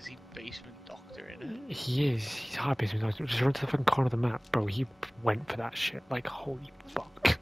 is he basement doctor in it? He is. He's hard basement doctor. Just run to the fucking corner of the map, bro. He went for that shit. Like holy fuck.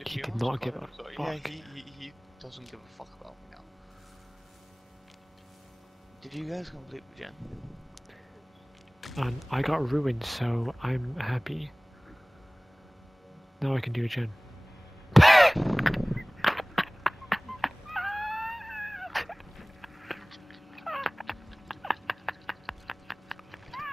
If He did not give a so, Yeah, he, he, he doesn't give a fuck about me now. Did you guys complete the gen? And I got ruined, so I'm happy. Now I can do a gen.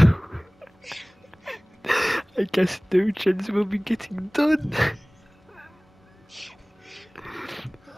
No. I guess no gens will be getting done.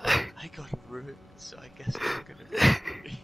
I got ruined, so I guess I'm gonna be.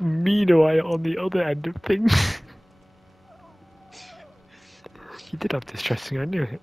Meanwhile, on the other end of things, he did have distressing. I knew it.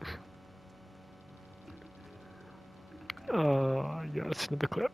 Ah, oh, yeah, that's another clip.